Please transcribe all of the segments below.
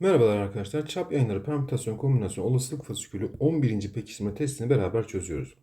Merhabalar arkadaşlar. Çap yayınları permütasyon kombinasyon olasılık fasikülü 11. pekiştirme testini beraber çözüyoruz.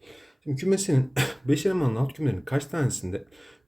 Şimdi kümesinin 5 elemanlı alt kümelerinin kaç tanesinde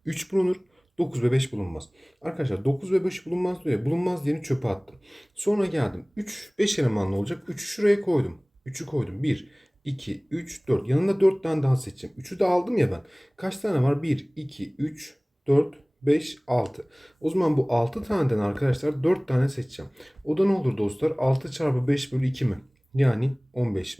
3 bulunur, 9 ve 5 bulunmaz. Arkadaşlar 9 ve 5 bulunmaz ya, bulunmaz diyeni çöpe attım. Sonra geldim 3, 5 elemanlı olacak. 3'ü şuraya koydum. 3'ü koydum. 1, 2, 3, 4. Yanında 4 tane daha seçeceğim. 3'ü de aldım ya ben. Kaç tane var? 1, 2, 3, 4, 5, 6. O zaman bu 6 taneden arkadaşlar 4 tane seçeceğim. O da ne olur dostlar? 6 çarpı 5 bölü 2 mi? Yani 15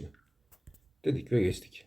mi? Dedik ve geçtik.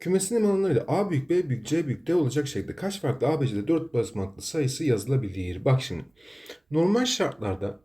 Kümesinin elemanlarıyla A büyük, B büyük, C büyük, D olacak şekilde kaç farklı ABC'de 4 basamaklı sayısı yazılabilir? Bak şimdi. Normal şartlarda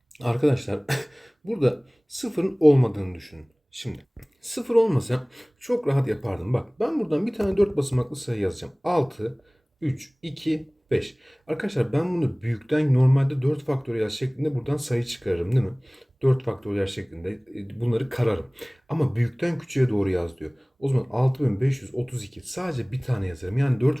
arkadaşlar burada sıfırın olmadığını düşünün. Şimdi sıfır olmasa çok rahat yapardım. Bak ben buradan bir tane 4 basamaklı sayı yazacağım. 6, 3, 2, 5. Arkadaşlar ben bunu büyükten normalde 4 faktöriyel şeklinde buradan sayı çıkarırım değil mi? 4 faktöriyel şeklinde e, bunları kararım. Ama büyükten küçüğe doğru yaz diyor. O zaman 6532 sadece bir tane yazarım. Yani 4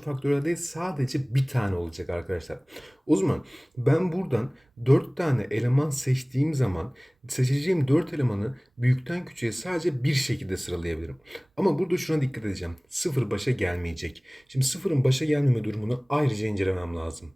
faktöriyel değil sadece bir tane olacak arkadaşlar. O zaman ben buradan 4 tane eleman seçtiğim zaman seçeceğim 4 elemanı büyükten küçüğe sadece bir şekilde sıralayabilirim. Ama burada şuna dikkat edeceğim. Sıfır başa gelmeyecek. Şimdi sıfırın başa gelmeme durumunu ayrıca incelemem lazım.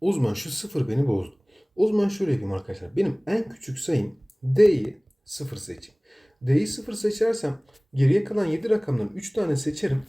O zaman şu sıfır beni bozdu. O zaman şöyle yapayım arkadaşlar. Benim en küçük sayım D'yi sıfır seçeyim. D'yi sıfır seçersem geriye kalan 7 rakamdan 3 tane seçerim.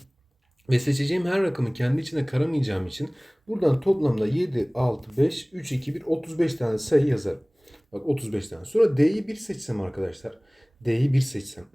Ve seçeceğim her rakamı kendi içine karamayacağım için buradan toplamda 7, 6, 5, 3, 2, 1, 35 tane sayı yazarım. Bak 35 tane. Sonra D'yi 1 seçsem arkadaşlar. D'yi 1 seçsem.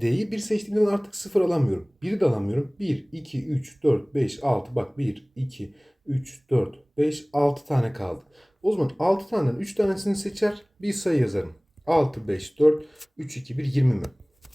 D'yi 1 seçtiğim zaman artık 0 alamıyorum. 1 de alamıyorum. 1, 2, 3, 4, 5, 6. Bak 1, 2, 3, 4, 5, 6 tane kaldı. O zaman 6 taneden 3 tanesini seçer. Bir sayı yazarım. 6, 5, 4, 3, 2, 1, 20 mi?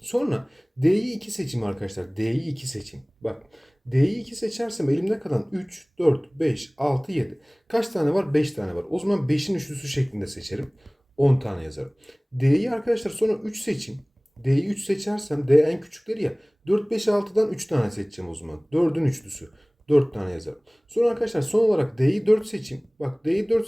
Sonra D'yi 2 seçeyim arkadaşlar. D'yi 2 seçeyim. Bak D'yi 2 seçersem elimde kalan 3, 4, 5, 6, 7. Kaç tane var? 5 tane var. O zaman 5'in üçlüsü şeklinde seçerim. 10 tane yazarım. D'yi arkadaşlar sonra 3 seçeyim. D'yi 3 seçersem D en küçükleri ya. 4, 5, 6'dan 3 tane seçeceğim o zaman. 4'ün üçlüsü. 4 tane yazarım. Sonra arkadaşlar son olarak D'yi 4 seçeyim. Bak D'yi 4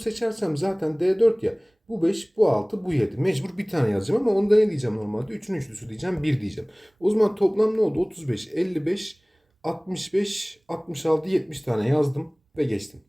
seçersem zaten D 4 ya. Bu 5, bu 6, bu 7. Mecbur bir tane yazacağım ama onda ne diyeceğim normalde? 3'ün üçlüsü diyeceğim, 1 diyeceğim. O zaman toplam ne oldu? 35, 55, 65, 66, 70 tane yazdım ve geçtim.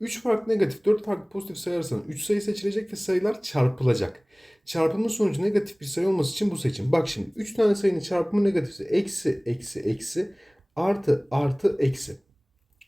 3 farklı negatif, 4 farklı pozitif sayarsan 3 sayı seçilecek ve sayılar çarpılacak. Çarpımın sonucu negatif bir sayı olması için bu seçim. Bak şimdi 3 tane sayının çarpımı negatifse eksi, eksi, eksi, artı, artı, eksi.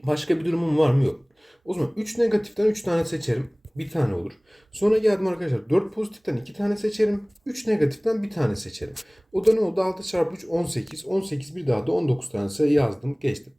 Başka bir durumum var mı? Yok. O zaman 3 negatiften 3 tane seçerim. Bir tane olur. Sonra geldim arkadaşlar 4 pozitiften 2 tane seçerim. 3 negatiften bir tane seçerim. O da ne oldu? 6 çarpı 3 18. 18 bir daha da 19 tane sayı yazdım. Geçtim.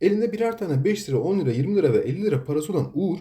Elinde birer tane 5 lira, 10 lira, 20 lira ve 50 lira parası olan Uğur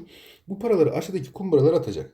bu paraları aşağıdaki kumbaralara atacak.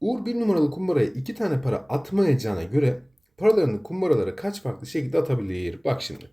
Uğur bir numaralı kumbaraya 2 tane para atmayacağına göre paralarını kumbaralara kaç farklı şekilde atabilir? Bak şimdi.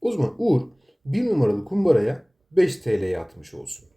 O zaman Uğur bir numaralı kumbaraya 5 TL'ye atmış olsun.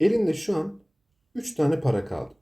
Elinde şu an 3 tane para kaldı.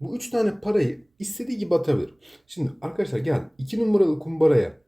Bu 3 tane parayı istediği gibi atabilir. Şimdi arkadaşlar gel 2 numaralı kumbaraya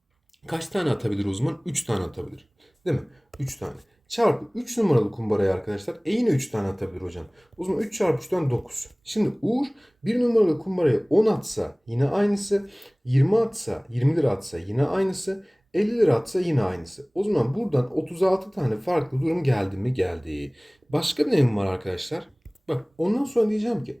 kaç tane atabilir o zaman? 3 tane atabilir. Değil mi? 3 tane. Çarpı 3 numaralı kumbaraya arkadaşlar e yine 3 tane atabilir hocam. O zaman 3 çarpı 3'ten 9. Şimdi Uğur 1 numaralı kumbaraya 10 atsa yine aynısı. 20 atsa 20 lira atsa yine aynısı. 50 lira atsa yine aynısı. O zaman buradan 36 tane farklı durum geldi mi? Geldi. Başka bir neyim var arkadaşlar? Bak ondan sonra diyeceğim ki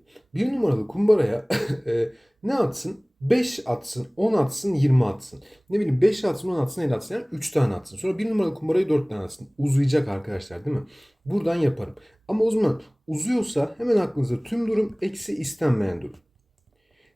bir numaralı kumbaraya e, ne atsın? 5 atsın, 10 atsın, 20 atsın. Ne bileyim 5 atsın, 10 atsın, 50 atsın. Yani 3 tane atsın. Sonra bir numaralı kumbarayı 4 tane atsın. Uzayacak arkadaşlar değil mi? Buradan yaparım. Ama o zaman uzuyorsa hemen aklınızda tüm durum eksi istenmeyen durum.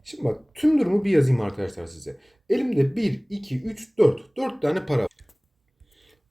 Şimdi bak tüm durumu bir yazayım arkadaşlar size. Elimde 1, 2, 3, 4. 4 tane para var.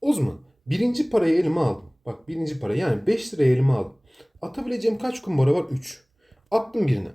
O zaman birinci parayı elime aldım. Bak birinci para yani 5 lirayı elime aldım. Atabileceğim kaç kumbara var? 3. Attım birine.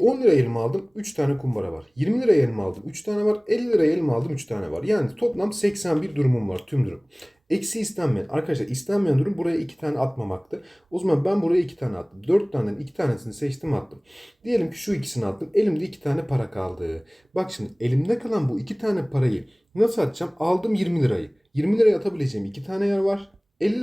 10 lira elime aldım 3 tane kumbara var. 20 lira elime aldım 3 tane var. 50 lira elime aldım 3 tane var. Yani toplam 81 durumum var tüm durum. Eksi istenmeyen. Arkadaşlar istenmeyen durum buraya 2 tane atmamaktı. O zaman ben buraya 2 tane attım. 4 taneden 2 tanesini seçtim attım. Diyelim ki şu ikisini attım. Elimde 2 tane para kaldı. Bak şimdi elimde kalan bu 2 tane parayı nasıl atacağım? Aldım 20 lirayı. 20 liraya atabileceğim 2 tane yer var. 50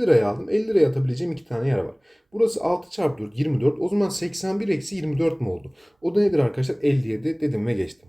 liraya aldım. 50 liraya atabileceğim 2 tane yer var. Burası 6 çarpı 4 24. O zaman 81 eksi 24 mu oldu? O da nedir arkadaşlar? 57 dedim ve geçtim.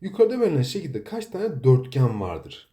yukarıda verilen şekilde kaç tane dörtgen vardır?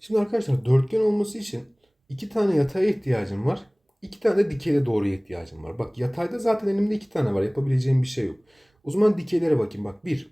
Şimdi arkadaşlar dörtgen olması için iki tane yataya ihtiyacım var. iki tane de dikeye doğruya ihtiyacım var. Bak yatayda zaten elimde iki tane var. Yapabileceğim bir şey yok. O zaman dikeylere bakayım. Bak 1,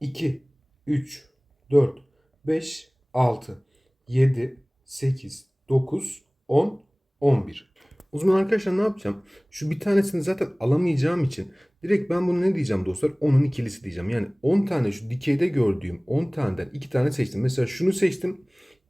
2, 3, 4, 5, 6, 7, 8, 9, 10, 11. O zaman arkadaşlar ne yapacağım? Şu bir tanesini zaten alamayacağım için direkt ben bunu ne diyeceğim dostlar? 10'un ikilisi diyeceğim. Yani 10 tane şu dikeyde gördüğüm 10 taneden 2 tane seçtim. Mesela şunu seçtim.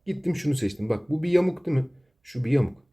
Gittim şunu seçtim. Bak bu bir yamuk değil mi? Şu bir yamuk.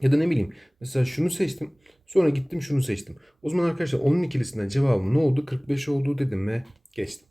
Ya da ne bileyim. Mesela şunu seçtim. Sonra gittim şunu seçtim. O zaman arkadaşlar onun ikilisinden cevabım ne oldu? 45 oldu dedim ve geçtim.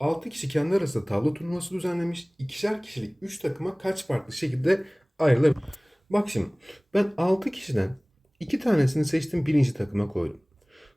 6 kişi kendi arasında tavla turnuvası düzenlemiş. İkişer kişilik 3 takıma kaç farklı şekilde ayrılabilir? Bak şimdi ben 6 kişiden 2 tanesini seçtim birinci takıma koydum.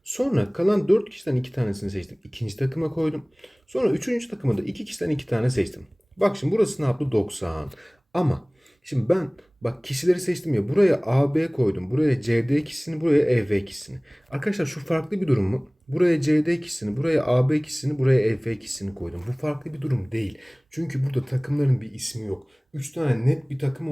Sonra kalan 4 kişiden 2 tanesini seçtim. ikinci takıma koydum. Sonra 3. takıma da 2 kişiden 2 tane seçtim. Bak şimdi burası ne yaptı? 90. Ama şimdi ben bak kişileri seçtim ya. Buraya AB koydum. Buraya CD kişisini, buraya EF kişisini. Arkadaşlar şu farklı bir durum mu? Buraya CD kişisini, buraya AB kişisini, buraya EF kişisini koydum. Bu farklı bir durum değil. Çünkü burada takımların bir ismi yok. 3 tane net bir takım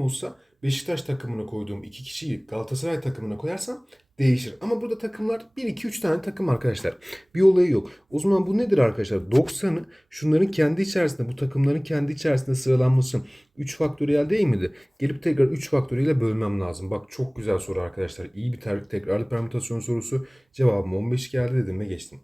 olsa Beşiktaş takımına koyduğum iki kişiyi Galatasaray takımına koyarsam değişir. Ama burada takımlar 1 2 3 tane takım arkadaşlar. Bir olayı yok. O zaman bu nedir arkadaşlar? 90'ı şunların kendi içerisinde bu takımların kendi içerisinde sıralanması 3 faktöriyel değil miydi? Gelip tekrar 3 faktöriyel bölmem lazım. Bak çok güzel soru arkadaşlar. İyi bir ter- tekrarlı permütasyon sorusu. Cevabım 15 geldi dedim ve geçtim.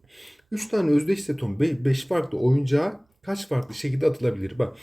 3 tane özdeş jeton 5 farklı oyuncağa kaç farklı şekilde atılabilir? Bak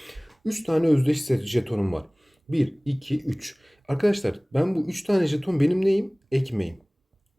3 tane özdeş jetonum var. 1, 2, 3. Arkadaşlar ben bu 3 tane jeton benim neyim? Ekmeğim.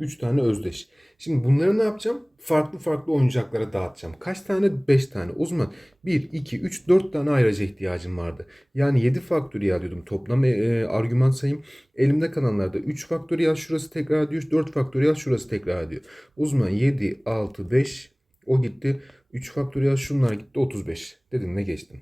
3 tane özdeş. Şimdi bunları ne yapacağım? Farklı farklı oyuncaklara dağıtacağım. Kaç tane? 5 tane. O zaman 1, 2, 3, 4 tane ayraca ihtiyacım vardı. Yani 7 faktöriyel diyordum. Toplam e, argüman sayım. Elimde kalanlarda 3 faktöriyel şurası tekrar ediyor. 4 faktöriyel şurası tekrar ediyor. O zaman 7, 6, 5 o gitti. 3 faktöriyel şunlar gitti 35. Dedim ne geçtim.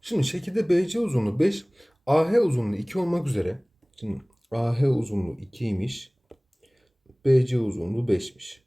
Şimdi şekilde BC uzunluğu 5, AH uzunluğu 2 olmak üzere. Şimdi AH uzunluğu 2'ymiş. BC uzunluğu 5'miş.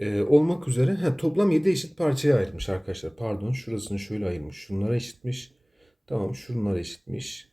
Ee, olmak üzere he, toplam 7 eşit parçaya ayrılmış arkadaşlar. Pardon şurasını şöyle ayırmış. Şunlara eşitmiş. Tamam şunlar eşitmiş.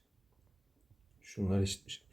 Şunlar eşitmiş.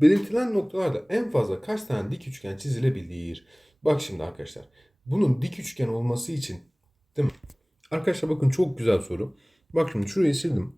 Belirtilen noktalarda en fazla kaç tane dik üçgen çizilebilir? Bak şimdi arkadaşlar. Bunun dik üçgen olması için değil mi? Arkadaşlar bakın çok güzel soru. Bak şimdi şurayı sildim.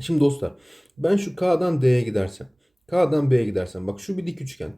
Şimdi dostlar ben şu K'dan D'ye gidersem. K'dan B'ye gidersem. Bak şu bir dik üçgen.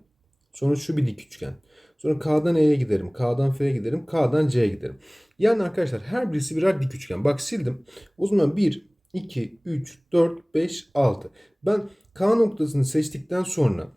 Sonra şu bir dik üçgen. Sonra K'dan E'ye giderim. K'dan F'ye giderim. K'dan C'ye giderim. Yani arkadaşlar her birisi birer dik üçgen. Bak sildim. O zaman 1, 2, 3, 4, 5, 6. Ben K noktasını seçtikten sonra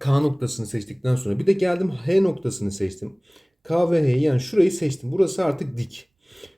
K noktasını seçtikten sonra bir de geldim H noktasını seçtim. K ve H yani şurayı seçtim. Burası artık dik.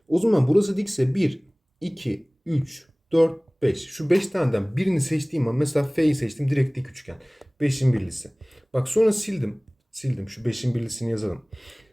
O zaman burası dikse 1, 2, 3, 4, 5. Şu 5 taneden birini seçtiğim an mesela F'yi seçtim direkt dik üçgen. 5'in birlisi. Bak sonra sildim. Sildim. Şu 5'in birlisini yazalım.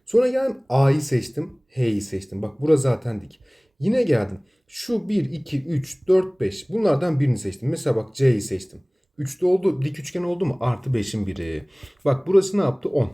Sonra geldim A'yı seçtim. H'yi seçtim. Bak burası zaten dik. Yine geldim. Şu 1, 2, 3, 4, 5. Bunlardan birini seçtim. Mesela bak C'yi seçtim. 3'te oldu. Dik üçgen oldu mu? Artı 5'in biri. Bak burası ne yaptı? 10.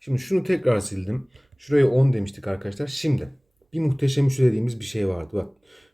Şimdi şunu tekrar sildim. Şuraya 10 demiştik arkadaşlar. Şimdi bir muhteşem üçlü dediğimiz bir şey vardı. Bak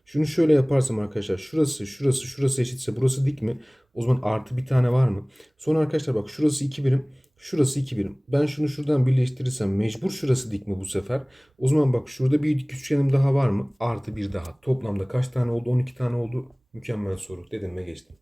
şunu şöyle yaparsam arkadaşlar şurası şurası şurası eşitse burası dik mi? O zaman artı bir tane var mı? Sonra arkadaşlar bak şurası 2 birim. Şurası 2 birim. Ben şunu şuradan birleştirirsem mecbur şurası dik mi bu sefer? O zaman bak şurada bir dik üçgenim daha var mı? Artı bir daha. Toplamda kaç tane oldu? 12 tane oldu. Mükemmel soru. Dedim ve geçtim.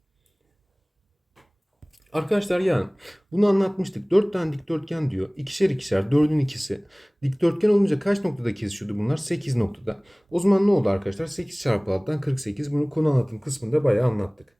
Arkadaşlar yani bunu anlatmıştık. 4 tane dikdörtgen diyor. İkişer ikişer 4'ün ikisi. Dikdörtgen olunca kaç noktada kesişiyordu bunlar? 8 noktada. O zaman ne oldu arkadaşlar? 8 çarpı alttan 48. Bunu konu anlatım kısmında bayağı anlattık.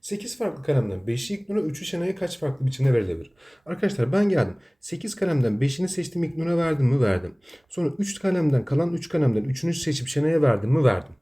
8 farklı kalemden 5'i İknur'a 3'ü Şenay'a kaç farklı biçimde verilebilir? Arkadaşlar ben geldim. 8 kalemden 5'ini seçtim İknur'a verdim mi? Verdim. Sonra 3 kalemden kalan 3 kalemden 3'ünü seçip Şenay'a verdim mi? Verdim.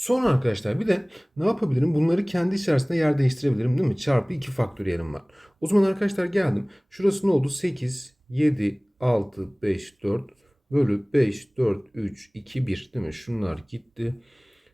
Sonra arkadaşlar bir de ne yapabilirim? Bunları kendi içerisinde yer değiştirebilirim değil mi? Çarpı 2 faktöriyelim var. O zaman arkadaşlar geldim. Şurası ne oldu? 8, 7, 6, 5, 4 bölü 5, 4, 3, 2, 1 değil mi? Şunlar gitti.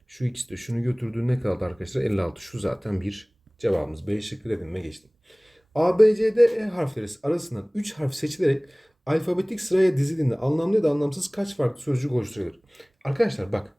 Şu ikisi de şunu götürdü. Ne kaldı arkadaşlar? 56. Şu zaten bir cevabımız. B şıkkı dedim ve geçtim. A, B, C, D, E harfleri arasından 3 harf seçilerek alfabetik sıraya dizildiğinde anlamlı ya da anlamsız kaç farklı sözcük oluşturulur? Arkadaşlar bak.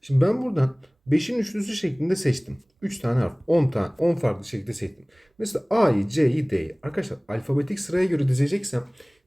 Şimdi ben buradan 5'in üçlüsü şeklinde seçtim. 3 tane harf. 10 tane 10 farklı şekilde seçtim. Mesela A'yı, C'yi, D'yi. Arkadaşlar alfabetik sıraya göre dizeceksem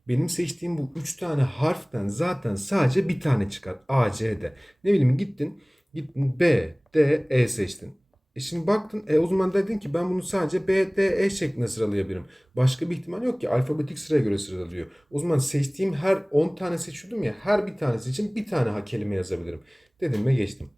benim seçtiğim bu 3 tane harften zaten sadece bir tane çıkar. A, C, D. Ne bileyim gittin, gittin B, D, E seçtin. E şimdi baktın e o zaman dedin ki ben bunu sadece B, D, E şeklinde sıralayabilirim. Başka bir ihtimal yok ki alfabetik sıraya göre sıralıyor. O zaman seçtiğim her 10 tane seçiyordum ya her bir tanesi için bir tane kelime yazabilirim. Dedim ve geçtim.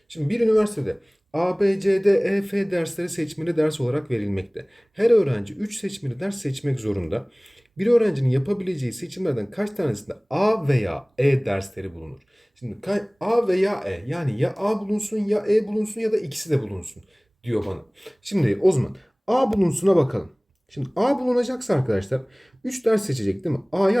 Şimdi bir üniversitede A, B, C, D, E, F dersleri seçmeli ders olarak verilmekte. Her öğrenci 3 seçmeli ders seçmek zorunda. Bir öğrencinin yapabileceği seçimlerden kaç tanesinde A veya E dersleri bulunur? Şimdi A veya E yani ya A bulunsun ya E bulunsun ya da ikisi de bulunsun diyor bana. Şimdi o zaman A bulunsuna bakalım. Şimdi A bulunacaksa arkadaşlar 3 ders seçecek değil mi? A'yı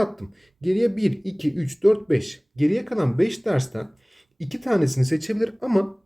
attım. Geriye 1, 2, 3, 4, 5. Geriye kalan 5 dersten 2 tanesini seçebilir ama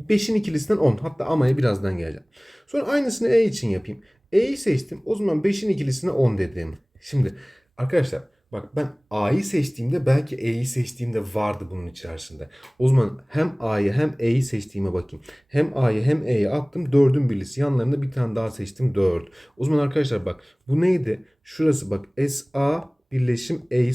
5'in ikilisinden 10. Hatta amaya birazdan geleceğim. Sonra aynısını E için yapayım. E'yi seçtim. O zaman 5'in ikilisine 10 dedim. Şimdi arkadaşlar bak ben A'yı seçtiğimde belki E'yi seçtiğimde vardı bunun içerisinde. O zaman hem A'yı hem E'yi seçtiğime bakayım. Hem A'yı hem E'yi attım. 4'ün birlisi. Yanlarında bir tane daha seçtim. 4. O zaman arkadaşlar bak bu neydi? Şurası bak SA birleşim E'yi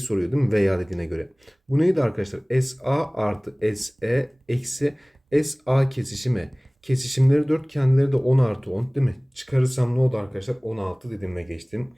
soruyor değil mi? Veya dediğine göre. Bu neydi arkadaşlar? SA artı SE eksi SA kesişimi. Kesişimleri 4 kendileri de 10 artı 10 değil mi? Çıkarırsam ne oldu arkadaşlar? 16 dedim ve geçtim.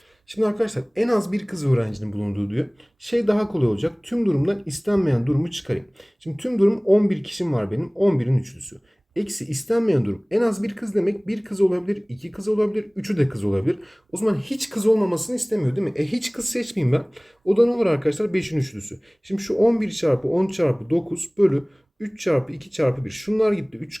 Şimdi arkadaşlar en az bir kız öğrencinin bulunduğu diyor. Şey daha kolay olacak. Tüm durumdan istenmeyen durumu çıkarayım. Şimdi tüm durum 11 kişim var benim. 11'in üçlüsü. Eksi istenmeyen durum. En az bir kız demek bir kız olabilir, iki kız olabilir, üçü de kız olabilir. O zaman hiç kız olmamasını istemiyor değil mi? E hiç kız seçmeyeyim ben. O da ne olur arkadaşlar? 5'in üçlüsü. Şimdi şu 11 çarpı 10 çarpı 9 bölü 3 çarpı 2 çarpı 1. Şunlar gitti 3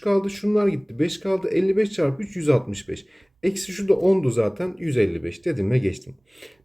kaldı. Şunlar gitti 5 kaldı. 55 çarpı 3 165. Eksi şu da 10'du zaten 155 dedim ve geçtim.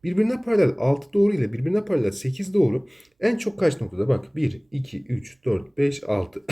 Birbirine paralel 6 doğru ile birbirine paralel 8 doğru en çok kaç noktada? Bak 1, 2, 3, 4, 5, 6.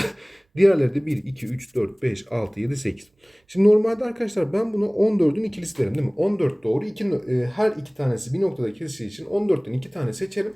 Diğerleri de 1, 2, 3, 4, 5, 6, 7, 8. Şimdi normalde arkadaşlar ben bunu 14'ün ikilisi derim değil mi? 14 doğru. İki, e, her iki tanesi bir noktada kesiştiği için 14'ten iki tane seçerim.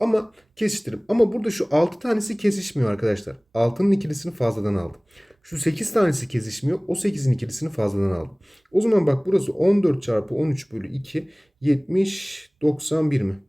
Ama kesiştiririm. Ama burada şu 6 tanesi kesişmiyor arkadaşlar. 6'nın ikilisini fazladan aldım. Şu 8 tanesi kesişmiyor. O 8'in ikilisini fazladan aldım. O zaman bak burası 14 çarpı 13 bölü 2 70 91 mi?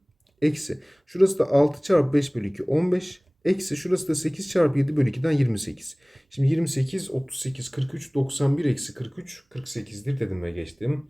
Eksi. Şurası da 6 çarpı 5 bölü 2 15. Eksi şurası da 8 çarpı 7 bölü 2'den 28. Şimdi 28, 38, 43, 91 eksi 43, 48'dir dedim ve geçtim.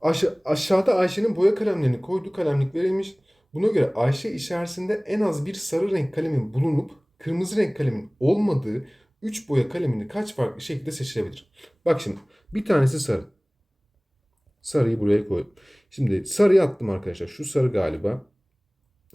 Aşa- aşağıda Ayşe'nin boya kalemlerini koyduğu kalemlik verilmiş. Buna göre Ayşe içerisinde en az bir sarı renk kalemin bulunup kırmızı renk kalemin olmadığı 3 boya kalemini kaç farklı şekilde seçilebilir? Bak şimdi bir tanesi sarı. Sarıyı buraya koydum. Şimdi sarıyı attım arkadaşlar. Şu sarı galiba.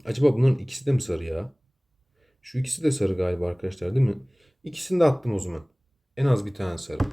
Acaba bunların ikisi de mi sarı ya? Şu ikisi de sarı galiba arkadaşlar değil mi? İkisini de attım o zaman. En az bir tane sarı.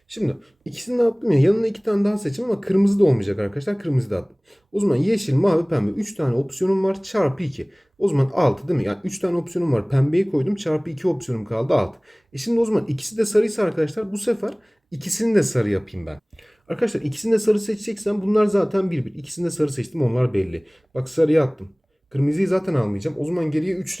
Şimdi ikisini de attım ya. Yanına iki tane daha seçim ama kırmızı da olmayacak arkadaşlar. Kırmızı da attım. O zaman yeşil, mavi, pembe 3 tane opsiyonum var. Çarpı 2. O zaman 6 değil mi? Yani 3 tane opsiyonum var. Pembeyi koydum. Çarpı 2 opsiyonum kaldı 6. E şimdi o zaman ikisi de sarıysa arkadaşlar bu sefer ikisini de sarı yapayım ben. Arkadaşlar ikisini de sarı seçeceksem bunlar zaten bir bir. İkisini de sarı seçtim onlar belli. Bak sarıya attım. Kırmızıyı zaten almayacağım. O zaman geriye 3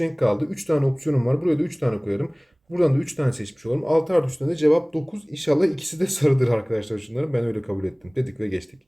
renk kaldı. 3 tane opsiyonum var. Buraya da 3 tane koyarım. Buradan da 3 tane seçmiş olurum. 6 artı 3'ten de cevap 9. İnşallah ikisi de sarıdır arkadaşlar şunların. Ben öyle kabul ettim. Dedik ve geçtik.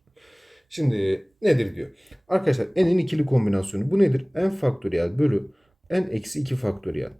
Şimdi nedir diyor. Arkadaşlar n'in ikili kombinasyonu. Bu nedir? n faktöriyel bölü n eksi 2 faktöriyel.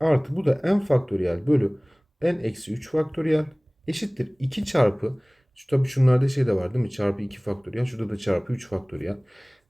Artı bu da n faktöriyel bölü n eksi 3 faktöriyel eşittir 2 çarpı şu tabii şunlarda şey de var değil mi? Çarpı 2 faktöriyel. Şurada da çarpı 3 faktöriyel.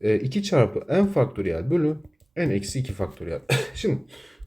E, 2 çarpı n faktöriyel bölü n eksi 2 faktöriyel. Şimdi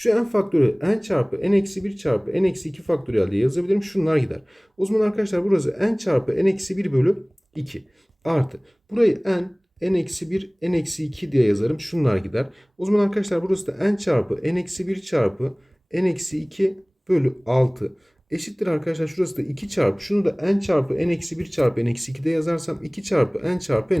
şu n faktöriyel n çarpı n eksi 1 çarpı n eksi 2 faktöriyel diye yazabilirim. Şunlar gider. O zaman arkadaşlar burası n çarpı n eksi 1 bölü 2 artı. Burayı n n eksi 1 n eksi 2 diye yazarım. Şunlar gider. O zaman arkadaşlar burası da n çarpı n eksi 1 çarpı n eksi 2 bölü 6 eşittir arkadaşlar. Şurası da 2 çarpı. Şunu da n çarpı n eksi 1 çarpı n eksi 2 de yazarsam 2 çarpı n çarpı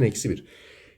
n eksi 1.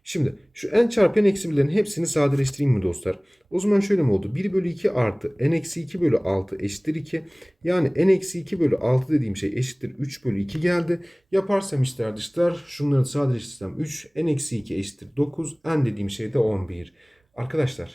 Şimdi şu n çarpı n eksi 1'lerin hepsini sadeleştireyim mi dostlar? O zaman şöyle mi oldu? 1 bölü 2 artı n eksi 2 bölü 6 eşittir 2. Yani n eksi 2 bölü 6 dediğim şey eşittir 3 bölü 2 geldi. Yaparsam işler dışlar şunları sadeleştirsem 3 n eksi 2 eşittir 9 n dediğim şey de 11. Arkadaşlar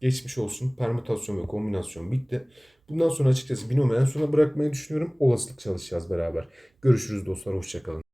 geçmiş olsun. Permütasyon ve kombinasyon bitti. Bundan sonra açıkçası binomu en sona bırakmayı düşünüyorum. Olasılık çalışacağız beraber. Görüşürüz dostlar. Hoşçakalın.